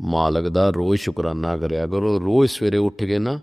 ਮਾਲਕ ਦਾ ਰੋਜ਼ ਸ਼ੁਕਰਾਨਾ ਕਰਿਆ ਕਰੋ। ਰੋਜ਼ ਸਵੇਰੇ ਉੱਠ ਕੇ ਨਾ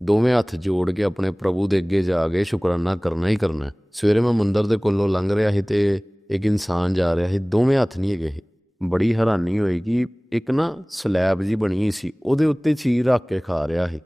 ਦੋਵੇਂ ਹੱਥ ਜੋੜ ਕੇ ਆਪਣੇ ਪ੍ਰਭੂ ਦੇ ਅੱਗੇ ਜਾ ਕੇ ਸ਼ੁਕਰਾਨਾ ਕਰਨਾ ਹੀ ਕਰਨਾ। ਸਵੇਰੇ ਮੈਂ ਮੰਦਰ ਦੇ ਕੋਲੋਂ ਲੰਘ ਰਿਹਾ ਸੀ ਤੇ ਇੱਕ ਇਨਸਾਨ ਜਾ ਰਿਹਾ ਸੀ। ਦੋਵੇਂ ਹੱਥ ਨਹੀਂ ਹੈਗੇ ਸੀ ਬੜੀ ਹੈਰਾਨੀ ਹੋਈ ਕਿ ਇੱਕ ਨਾ ਸਲੈਬ ਜੀ ਬਣੀ ਸੀ, ਉਹਦੇ ਉੱਤੇ ਚੀਰ ਰੱਖ ਕੇ ਖਾ ਰਿਹਾ ਸੀ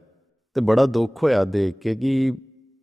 ਤੇ ਬੜਾ ਦੁੱਖ ਹੋਇਆ ਦੇਖ ਕੇ ਕਿ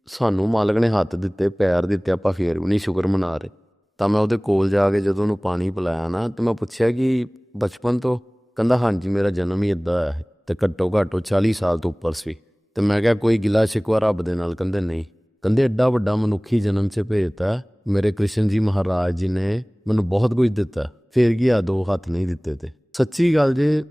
ਸਾਨੂੰ ਮਾਲਕ ਨੇ ਹੱਥ ਦਿੱਤੇ, ਪੈਰ ਦਿੱਤੇ, ਆਪਾਂ ਫੇਰ ਵੀ ਨਹੀਂ ਸ਼ੁਕਰ ਮਨਾ ਰਹੇ। ਤਾਂ ਮੈਂ ਉਹਦੇ ਕੋਲ ਜਾ ਕੇ ਜਦੋਂ ਉਹਨੂੰ ਪਾਣੀ ਪਿਲਾਇਆ ਨਾ, ਤੇ ਮੈਂ ਪੁੱਛਿਆ ਕਿ ਬਚਪਨ ਤੋਂ ਕਹਿੰਦਾ, ਹਾਂਜੀ, ਮੇਰਾ ਜਨਮ ਹੀ ਇਦਾਂ ਹੈ ਤੇ ਘੱਟੋ ਘੱਟ ਉਹ 40 ਸਾਲ ਤੋਂ ਉੱਪਰ ਸੀ। ਤੇ ਮੈਂ ਕਿਹਾ, ਕੋਈ ਗਿਲਾ ਸ਼ਿਕਵਾ ਰੱਬ ਦੇ ਨਾਲ। ਕਹਿੰਦੇ, ਨਹੀਂ। ਕਹਿੰਦੇ ਐਡਾ ਵੱਡਾ ਮਨੁੱਖੀ ਜਨਮ 'ਚ ਭੇਜਤਾ ਮੇਰੇ ਕ੍ਰਿਸ਼ਨ ਜੀ ਮਹਾਰਾਜ ਜੀ ਨੇ ਮੈਨੂੰ ਬਹੁਤ ਕੁਝ ਦਿੱਤਾ, ਫੇਰ ਕੀ ਆ, ਦੋ ਹੱਥ ਨਹੀਂ ਦਿੱਤੇ ਤੇ। ਸੱਚੀ ਗੱਲ ਜੇ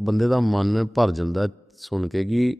ਬੰਦੇ ਦਾ ਮਨ ਭਰ ਜਾਂਦਾ ਸੁਣ ਕੇ ਕਿ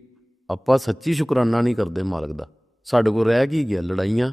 ਆਪਾਂ ਸੱਚੀ ਸ਼ੁਕਰਾਨਾ ਨਹੀਂ ਕਰਦੇ ਮਾਲਕ ਦਾ। ਸਾਡੇ ਕੋਲ ਰਹਿ ਕੀ ਗਿਆ, ਲੜਾਈਆਂ,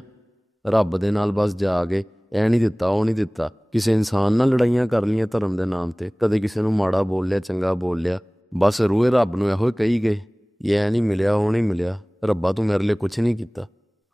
ਰੱਬ ਦੇ ਨਾਲ ਬਸ ਜਾ ਕੇ ਐ ਨਹੀਂ ਦਿੱਤਾ, ਉਹ ਨਹੀਂ ਦਿੱਤਾ। ਕਿਸੇ ਇਨਸਾਨ ਨਾਲ ਲੜਾਈਆਂ ਕਰ ਲਈਆਂ ਧਰਮ ਦੇ ਨਾਮ ਤੇ, ਕਦੇ ਕਿਸੇ ਨੂੰ ਮਾੜਾ ਬੋਲ ਲਿਆ ਚੰਗਾ ਬੋਲ ਲਿਆ ਬਸ ਰੂਏ ਰੱਬ ਨੂੰ ਇਹੋ ਹੀ ਕਹੀ ਗਏ, ਇਹ ਨਹੀਂ ਮਿਲਿਆ, ਉਹ ਨਹੀਂ ਮਿਲਿਆ, ਰੱਬਾ ਤੂੰ ਮੇਰੇ ਲਈ ਕੁਝ ਨਹੀਂ ਕੀਤਾ।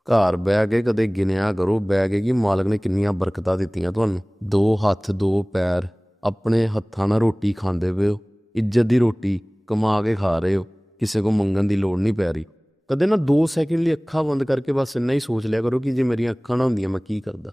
ਘਰ ਬਹਿ ਕੇ ਕਦੇ ਗਿਣਿਆ ਕਰੋ, ਬਹਿ ਕੇ ਕਿ ਮਾਲਕ ਨੇ ਕਿੰਨੀਆਂ ਬਰਕਤਾਂ ਦਿੱਤੀਆਂ ਤੁਹਾਨੂੰ। ਦੋ ਹੱਥ, ਦੋ ਪੈਰ, ਆਪਣੇ ਹੱਥਾਂ ਨਾਲ ਰੋਟੀ ਖਾਂਦੇ ਪਏ ਹੋ, ਇੱਜ਼ਤ ਦੀ ਰੋਟੀ ਕਮਾ ਕੇ ਖਾ ਰਹੇ ਹੋ, ਕਿਸੇ ਕੋ ਮੰਗਣ ਦੀ ਲੋੜ ਨਹੀਂ ਪੈ ਰਹੀ। ਕਦੇ ਨਾ 2 ਸੈਕਿੰਡ ਲਈ ਅੱਖਾਂ ਬੰਦ ਕਰਕੇ ਬਸ ਇੰਨਾ ਹੀ ਸੋਚ ਲਿਆ ਕਰੋ ਕਿ ਜੇ ਮੇਰੀਆਂ ਅੱਖਾਂ ਨਾ ਹੁੰਦੀਆਂ ਮੈਂ ਕੀ ਕਰਦਾ।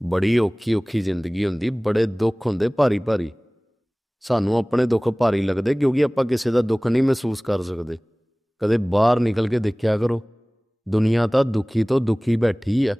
ਬੜੀ ਔਖੀ ਔਖੀ ਜ਼ਿੰਦਗੀ ਹੁੰਦੀ, ਬੜੇ ਦੁੱਖ ਹੁੰਦੇ ਭਾਰੀ ਭਾਰੀ। ਸਾਨੂੰ ਆਪਣੇ ਦੁੱਖ ਭਾਰੀ ਲੱਗਦੇ ਕਿਉਂਕਿ ਆਪਾਂ ਕਿਸੇ ਦਾ ਦੁੱਖ ਨਹੀਂ ਮਹਿਸੂਸ ਕਰ ਸਕਦੇ। ਕਦੇ ਬਾਹਰ ਨਿਕਲ ਕੇ ਦੇਖਿਆ ਕਰੋ, ਦੁਨੀਆ ਤਾਂ ਦੁਖੀ ਤੋਂ ਦੁਖੀ ਬੈਠੀ ਆ,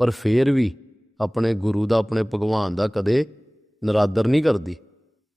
ਪਰ ਫੇਰ ਵੀ ਆਪਣੇ ਗੁਰੂ ਦਾ, ਆਪਣੇ ਭਗਵਾਨ ਦਾ ਕਦੇ ਨਰਾਦਰ ਨਹੀਂ ਕਰਦੀ,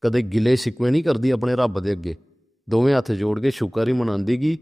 ਕਦੇ ਗਿਲੇ ਸ਼ਿਕਵੇ ਨਹੀਂ ਕਰਦੀ ਆਪਣੇ ਰੱਬ ਦੇ ਅੱਗੇ। ਦੋਵੇਂ ਹੱਥ ਜੋੜ ਕੇ ਸ਼ੁਕਰ ਹੀ ਮਨਾਉਂਦੀ ਕਿ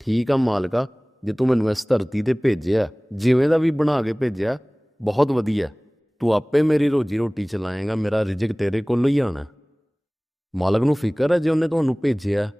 ਠੀਕ ਆ ਮਾਲਕਾ, ਜੇ ਤੂੰ ਮੈਨੂੰ ਇਸ ਧਰਤੀ ਤੇ ਭੇਜਿਆ, ਜਿਵੇਂ ਦਾ ਵੀ ਬਣਾ ਕੇ ਭੇਜਿਆ ਬਹੁਤ ਵਧੀਆ। ਤੂੰ ਆਪੇ ਮੇਰੀ ਰੋਜੀ ਰੋਟੀ ਚਲਾਏਗਾ, ਮੇਰਾ ਰਿਜ਼ਕ ਤੇਰੇ ਕੋਲੋਂ ਹੀ ਆਣਾ। ਮਾਲਕ ਨੂੰ ਫਿਕਰ ਹੈ ਜੇ ਉਹਨੇ ਤੁਹਾਨੂੰ ਭੇਜਿਆ।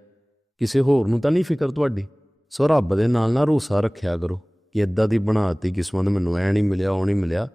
ਕਿਸੇ ਹੋਰ ਨੂੰ ਤਾਂ ਨਹੀਂ ਫਿਕਰ ਤੁਹਾਡੀ। ਸੋ ਰੱਬ ਦੇ ਨਾਲ ਨਾ ਰੋਸਾ ਰੱਖਿਆ ਕਰੋ ਕਿ ਇਦਾਂ ਦੀ ਬਣਾਤੀ ਕਿਸਮਤ ਮੈਨੂੰ ਐ ਨਹੀਂ ਮਿਲਿਆ, ਉਹ ਨਹੀਂ ਮਿਲਿਆ।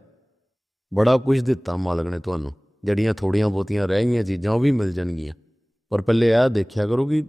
ਬੜਾ ਕੁਝ ਦਿੱਤਾ ਮਾਲਕ ਨੇ ਤੁਹਾਨੂੰ। ਜਿਹੜੀਆਂ ਥੋੜੀਆਂ ਬਹੁਤੀਆਂ ਰਹਿ ਗਈਆਂ ਚੀਜ਼ਾਂ ਉਹ ਵੀ ਮਿਲ ਜਾਣਗੀਆਂ। ਪਰ ਪਹਿਲੇ ਇਹ ਦੇਖਿਆ ਕਰੋ ਕਿ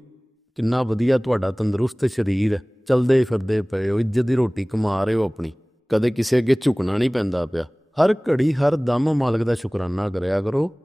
ਕਿੰਨਾ ਵਧੀਆ ਤੁਹਾਡਾ ਤੰਦਰੁਸਤ ਸਰੀਰ ਹੈ। ਚਲਦੇ ਫਿਰਦੇ ਪਏ ਹੋ, ਇੱਜ਼ਤ ਦੀ ਰੋਟੀ ਕਮਾ ਰਹੇ ਹੋ ਆਪਣੀ। ਕਦੇ ਕਿਸੇ ਅੱਗੇ ਝੁਕਣਾ ਨਹੀਂ ਪੈਂਦਾ ਪਿਆ। ਹਰ ਘੜੀ, ਹਰ ਦਮ ਮਾਲਕ ਦਾ ਸ਼ੁਕਰਾਨਾ ਕਰਿਆ ਕਰੋ।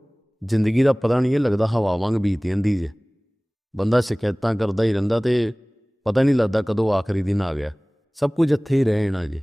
ਜ਼ਿੰਦਗੀ ਦਾ ਪਤਾ ਨਹੀਂ ਇਹ ਲੱਗਦਾ ਹਵਾ ਵਾਂਗ ਬੀਤ ਜਾਂਦੀ ਜੇ। ਬੰਦਾ ਸ਼ਿਕਾਇਤਾਂ ਕਰਦਾ ਹੀ ਰਹਿੰਦਾ ਤੇ ਪਤਾ ਨਹੀਂ ਲੱਗਦਾ ਕਦੋਂ ਆਖਰੀ ਦਿਨ ਆ ਗਿਆ। ਸਭ ਕੁਝ ਇੱਥੇ ਹੀ ਰਹਿ ਜਾਣਾ ਜੇ।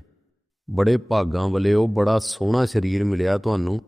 ਬੜੇ ਭਾਗਾਂ ਵਾਲੇ ਉਹ ਬੜਾ ਸੋਹਣਾ ਸਰੀਰ ਮਿਲਿਆ ਤੁਹਾਨੂੰ।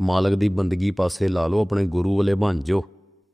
ਮਾਲਕ ਦੀ ਬੰਦਗੀ ਪਾਸੇ ਲਾ ਲਓ, ਆਪਣੇ ਗੁਰੂ ਵਾਲੇ ਬਣ ਜਾਓ।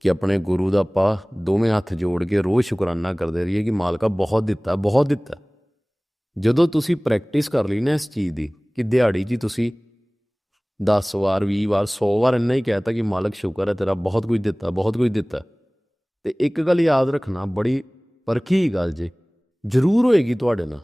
ਕਿ ਆਪਣੇ ਗੁਰੂ ਦਾ ਪਾ ਦੋਵੇਂ ਹੱਥ ਜੋੜ ਕੇ ਰੋਜ਼ ਸ਼ੁਕਰਾਨਾ ਕਰਦੇ ਰਹੀਏ ਕਿ ਮਾਲਕਾ ਬਹੁਤ ਦਿੱਤਾ ਬਹੁਤ ਦਿੱਤਾ। ਜਦੋਂ ਤੁਸੀਂ ਪ੍ਰੈਕਟਿਸ ਕਰ ਲਈ ਨਾ ਇਸ ਚੀਜ਼ ਦੀ, ਕਿ ਦਿਹਾੜੀ 'ਚ ਹੀ ਤੁਸੀਂ 10 ਵਾਰ 20 ਵਾਰ 100 ਵਾਰ ਇੰਨਾ ਹੀ ਕਹਿਤਾ ਕਿ ਮਾਲਕ ਸ਼ੁਕਰ ਹੈ, ਤੇਰਾ ਬਹੁਤ ਕੁਝ ਦਿੱਤਾ, ਬਹੁਤ ਕੁਝ ਦਿੱਤਾ। ਤੇ ਇੱਕ ਗੱਲ ਯਾਦ ਰੱਖਣਾ, ਬੜੀ ਪਰਖੀ ਗੱਲ ਜੇ, ਜ਼ਰੂਰ ਹੋਏਗੀ ਤੁਹਾਡੇ ਨਾਲ।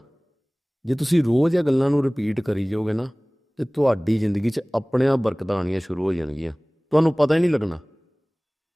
ਜੇ ਤੁਸੀਂ ਰੋਜ਼ ਇਹ ਗੱਲਾਂ ਨੂੰ ਰਿਪੀਟ ਕਰੀ ਜਾਓਗੇ ਨਾ, ਤੇ ਤੁਹਾਡੀ ਜ਼ਿੰਦਗੀ 'ਚ ਆਪਣੇ ਆਪ ਬਰਕਤਾਂ ਆਉਣੀਆਂ ਸ਼ੁਰੂ ਹੋ ਜਾਣਗੀਆਂ। ਤੁਹਾਨੂੰ ਪਤਾ ਹੀ ਨਹੀਂ ਲੱਗਣਾ।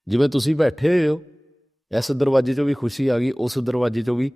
ਜਿਵੇਂ ਤੁਸੀਂ ਬੈਠੇ ਹੋਏ ਹੋ, ਇਸ ਦਰਵਾਜ਼ੇ 'ਚੋਂ ਵੀ ਖੁਸ਼ੀ ਆ ਗਈ, ਉਸ ਦਰਵਾਜ਼ੇ 'ਚੋਂ ਵੀ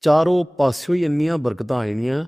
ਚਾਰੋਂ ਪਾਸਿਓਂ ਹੀ ਇੰਨੀਆਂ ਬਰਕਤਾਂ ਆਈਆਂ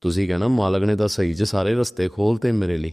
ਤੁਸੀਂ ਕਹਿਣਾ, ਮਾਲਕ ਨੇ ਤਾਂ ਸਹੀ 'ਚ ਸਾਰੇ ਰਸਤੇ ਖੋਲਤੇ ਮੇਰੇ ਲਈ।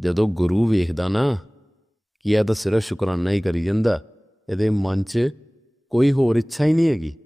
ਜਦੋਂ ਗੁਰੂ ਵੇਖਦਾ ਨਾ, ਕਿ ਇਹ ਤਾਂ ਸਿਰਫ ਸ਼ੁਕਰਾਨਾ ਹੀ ਕਰੀ ਜਾਂਦਾ, ਇਹਦੇ ਮਨ 'ਚ ਕੋਈ ਹੋਰ ਇੱਛਾ ਹੀ ਨਹੀਂ ਹੈਗੀ।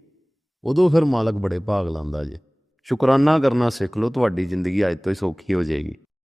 ਉਦੋਂ ਫਿਰ ਮਾਲਕ ਬੜੇ ਭਾਗ ਲਾਂਦਾ ਜੇ। ਸ਼ੁਕਰਾਨਾ ਕਰਨਾ ਸਿੱਖ ਲਓ, ਤੁਹਾਡੀ ਜ਼ਿੰਦਗੀ ਅੱਜ ਤੋਂ ਹੀ ਸੌਖੀ ਹੋ ਜਾਏਗੀ।